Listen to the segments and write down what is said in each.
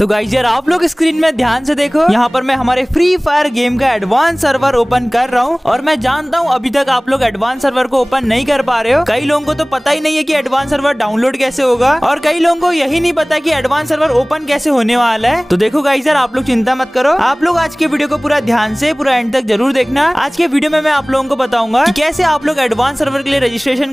तो गाइज़ यार, आप लोग स्क्रीन में ध्यान से देखो। यहाँ पर मैं हमारे फ्री फायर गेम का एडवांस सर्वर ओपन कर रहा हूँ और मैं जानता हूँ अभी तक आप लोग एडवांस सर्वर को ओपन नहीं कर पा रहे हो। कई लोगों को तो पता ही नहीं है कि एडवांस सर्वर डाउनलोड कैसे होगा और कई लोगों को यही नहीं पता कि एडवांस सर्वर ओपन कैसे होने वाला है। तो देखो गाइज़ यार, आप लोग चिंता मत करो। आप लोग आज के वीडियो को पूरा ध्यान से, पूरा एंड तक ज़रूर देखना। आज के वीडियो में मैं आप लोगों को बताऊँगा कैसे आप लोग एडवांस सर्वर के लिए रजिस्ट्रेशन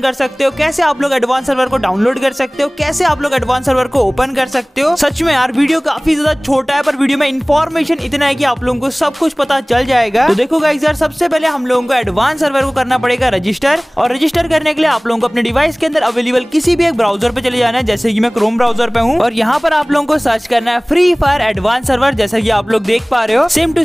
कर सकते हो, कैसे आप लोग एडवांस सर्वर को डाउनलोड कर सकते हो, कैसे आप लोग एडवांस सर्वर को ओपन कर सकते हो। सच में यार वीडियो काफ़ी ज़्यादा छोटा है, पर वीडियो में इन्फॉर्मेशन इतना है कि आप लोगों को सब कुछ पता चल जाएगा। तो देखो गाइस यार, सबसे पहले हम लोगों को एडवांस सर्वर को करना पड़ेगा रजिस्टर और रजिस्टर करने के लिए आप लोगों को अपने डिवाइस के अंदर अवेलेबल किसी भी एक ब्राउज़र पे चले जाना है, जैसे कि मैं क्रोम ब्राउज़र पे हूँ। और यहाँ पर आप लोगों को सर्च करना है फ्री फायर एडवांस सर्वर जैसा की आप लोग देख पा रहे हो। सेम टू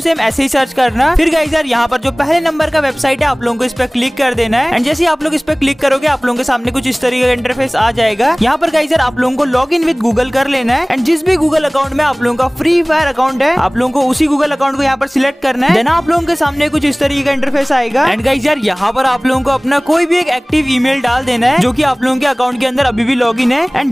सेम ऐसे ही सर्च करना। फिर गाइस यार, यहाँ पर जो पहले नंबर का वेबसाइट है, आप लोगों को इस पर क्लिक कर देना है। एंड जैसे आप लोग इस पर क्लिक करोगे, आप लोगों के सामने कुछ इस तरीके का इंटरफेस आ जाएगा। यहाँ पर गाइस यार, आप लोगों को लॉग इन विद गूगल कर लेना है। एंड जिस भी गूगल अकाउंट में आप लोगों का फ्री फायर अकाउंट है। आप लोगों को उसी गूगल अकाउंट को यहाँ पर सिलेक्ट करना है। देन आप लोगों के सामने कुछ इस तरीके का इंटरफेस आएगा। एंड गाइस यार, यहाँ पर आप लोगों को अपना कोई भी एक एक्टिव ईमेल डाल देना है, जो कि आप लोगों के अकाउंट के अंदर अभी भी लॉग है। एंड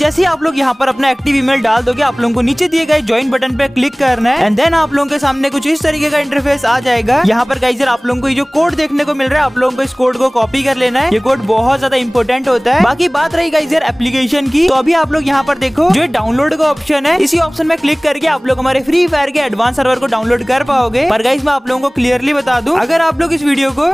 जैसे ही आप लोग यहाँ पर अपना एक्टिव ईमेल डाल दोगे, आप लोगों को नीचे दिए गए ज्वाइन बटन पे क्लिक करना है। एंड देन आप लोगों के सामने कुछ इस तरीके का इंटरफेस आ जाएगा। यहाँ पर गाइस यार, आप लोगों को ये जो कोड देखने को मिल रहा है, आप लोगों को इस कोड को कॉपी कर लेना है। ये कोड बहुत ज़्यादा इंपॉर्टेंट होता है। बाकी बात रही गाइस यार एप्लीकेशन की तो अभी आप लोग यहाँ पर देखो, जो डाउनलोड का ऑप्शन है, इसी ऑप्शन में क्लिक करके आप लोग हमारे फ्री फायर के एडवांस सर्वर को डाउनलोड कर पाओगे। पर गाइस मैं आप लोगों को क्लियरली बता दूँ, अगर आप लोग इस वीडियो को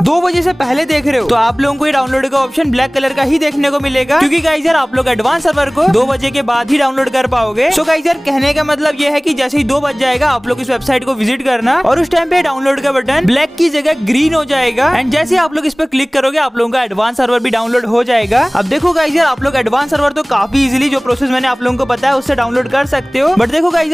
दो बजे से पहले देख रहे हो तो आप लोगों को ये डाउनलोड का ऑप्शन ब्लैक कलर का ही देखने को मिलेगा। क्योंकि गाइस यार, आप लोग एडवांस सर्वर को दो बजे के बाद ही डाउनलोड कर पाओगे। सो गाइस यार, कहने का मतलब ये है की जैसे ही दो बज जाएगा, आप लोग इस वेबसाइट को विज़िट करना और उस टाइम पे डाउनलोड का बटन ब्लैक की जगह ग्रीन हो जाएगा। एंड जैसे आप लोग इस पर क्लिक करोगे, आप लोगों का एडवांस सर्वर भी डाउनलोड हो जाएगा। अब देखो गाइस यार, आप लोग एडवांस सर्वर तो काफ़ी इजीली जो प्रोसेस मैंने आप लोगों को बताया, उससे डाउनलोड कर सकते हो। बट देखो गाइस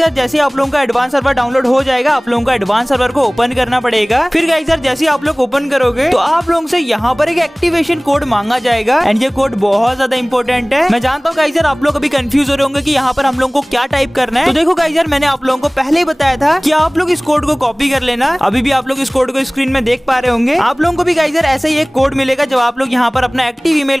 यार जैसे आप लोगों का एडवांस सर्वर डाउनलोड हो जाएगा, आप लोगों को एडवांस सर्वर को ओपन करना पड़ेगा। फिर गाइस यार जैसे आप लोग ओपन करोगे तो आप लोगों से यहाँ पर एक एक्टिवेशन कोड मांगा जाएगा। एंड ये कोड बहुत ज़्यादा इंपॉर्टेंट है। मैं जानता हूँ गाइस यार आप लोग अभी कंफ्यूज हो रहे होंगे कि यहाँ पर हम लोग को क्या टाइप करना है। तो देखो गाइस यार मैंने आप लोगों को पहले ही बताया था कि आप लोग इस कोड को कॉपी कर लेना। अभी भी आप लोग इस कोड को स्क्रीन में देख पा रहे होंगे। आप लोगों को भी गाइजर ऐसा ही एक कोड मिलेगा जब आप लोग यहाँ पर अपना एक्टिव ईमेल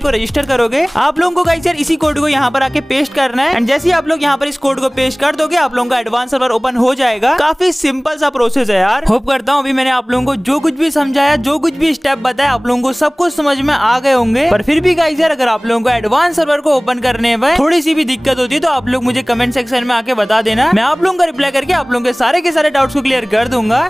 को रजिस्टर करोगे। आप लोगों को गाइजर इसी कोड को यहाँ पर आके पेस्ट करना है। एंड जैसे आप लोग यहाँ पर इस कोड को पेस्ट कर दोगे, आप लोगों का एडवांस सर्वर ओपन हो जाएगा। काफ़ी सिंपल सा प्रोसेस है यार। होप करता हूँ अभी मैंने आप लोगों को जो कुछ भी समझाया, जो कुछ भी स्टेप बताया, आप लोगों को सब कुछ समझ में आ गए होंगे। पर फिर भी गाइस यार, अगर आप लोगों को एडवांस सर्वर को ओपन करने में थोड़ी सी भी दिक्कत होती है तो आप लोग मुझे कमेंट सेक्शन में आके बता देना। मैं आप लोगों का रिप्लाई करके आप लोगों के सारे के सारे डाउट्स को क्लियर कर दूँगा।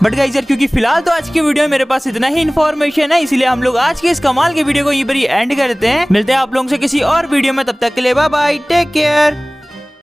बट गाइस यार, क्योंकि फ़िलहाल तो आज की वीडियो मेरे पास इतना ही इन्फॉर्मेशन है, इसलिए हम लोग आज के इस कमाल के वीडियो को यहीं पर एंड करते हैं। मिलते हैं आप लोगों से किसी और वीडियो में, तब तक के लिए बाय बाय टेक केयर